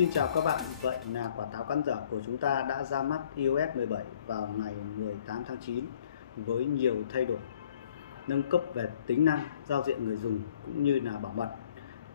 Xin chào các bạn, vậy là quả táo cắn dở của chúng ta đã ra mắt iOS 17 vào ngày 18 tháng 9 với nhiều thay đổi nâng cấp về tính năng, giao diện người dùng cũng như là bảo mật.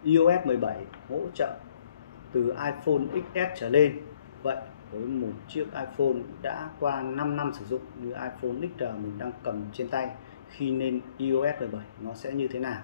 iOS 17 hỗ trợ từ iPhone XS trở lên. Vậy với một chiếc iPhone đã qua 5 năm sử dụng như iPhone XR mình đang cầm trên tay khi lên iOS 17 nó sẽ như thế nào?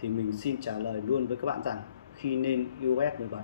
Thì mình xin trả lời luôn với các bạn rằng khi lên iOS 17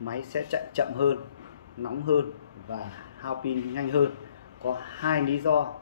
máy sẽ chạy chậm hơn, nóng hơn và hao pin nhanh hơn. Có hai lý do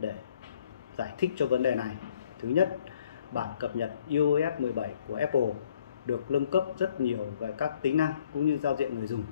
để giải thích cho vấn đề này. Thứ nhất, bản cập nhật iOS 17 của Apple được nâng cấp rất nhiều về các tính năng cũng như giao diện người dùng,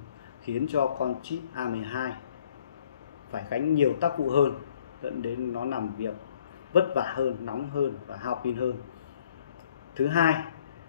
khiến cho con chip A12 phải gánh nhiều tác vụ hơn, dẫn đến nó làm việc vất vả hơn, nóng hơn và hao pin hơn. Thứ hai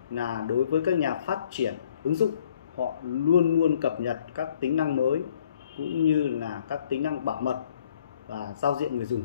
là đối với các nhà phát triển ứng dụng họ luôn luôn cập nhật các tính năng mới cũng như là các tính năng bảo mật và giao diện người dùng,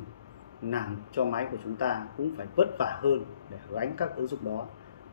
làm cho máy của chúng ta cũng phải vất vả hơn để gánh các ứng dụng đó,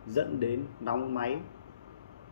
dẫn đến nóng máy,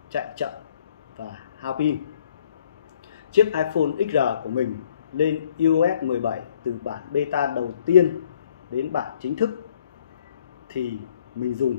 chạy chậm và hao pin. Chiếc iPhone XR của mình lên iOS 17 từ bản beta đầu tiên đến bản chính thức thì mình dùng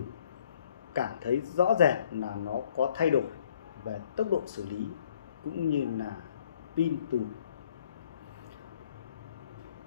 cảm thấy rõ rệt là nó có thay đổi về tốc độ xử lý cũng như là pin từ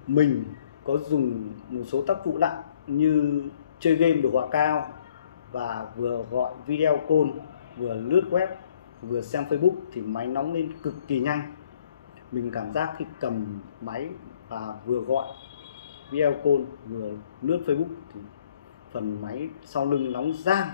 mình có dùng một số tác vụ nặng như chơi game đồ họa cao và vừa gọi video call, vừa lướt web, vừa xem Facebook thì máy nóng lên cực kỳ nhanh. Mình cảm giác khi cầm máy và vừa gọi video call, vừa lướt Facebook thì phần máy sau lưng nóng rang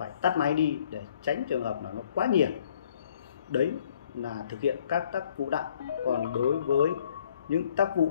phải tắt máy đi để tránh trường hợp là nó quá nhiệt đấy là thực hiện các tác vụ đặn còn đối với những tác vụ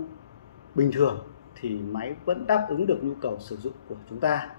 bình thường thì máy vẫn đáp ứng được nhu cầu sử dụng của chúng ta.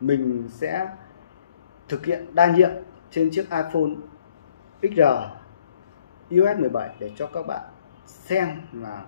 Mình sẽ thực hiện đa nhiệm trên chiếc iPhone XR iOS 17 để cho các bạn xem là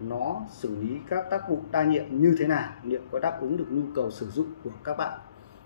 nó xử lý các tác vụ đa nhiệm như thế nào, liệu có đáp ứng được nhu cầu sử dụng của các bạn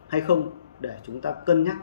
hay không để chúng ta cân nhắc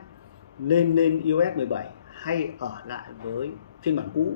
lên lên iOS 17 hay ở lại với phiên bản cũ.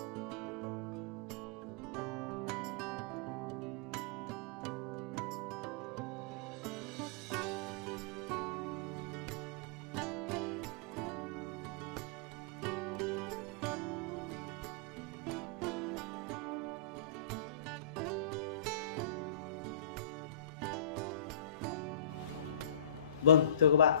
Vâng, thưa các bạn,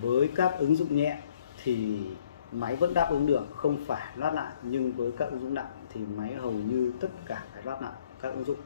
với các ứng dụng nhẹ thì máy vẫn đáp ứng được, không phải loát lại nhưng với các ứng dụng nặng thì máy hầu như tất cả phải loát lại các ứng dụng.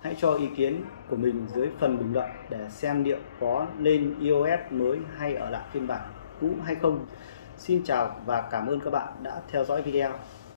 Hãy cho ý kiến của mình dưới phần bình luận để xem liệu có lên iOS mới hay ở lại phiên bản cũ hay không. Xin chào và cảm ơn các bạn đã theo dõi video.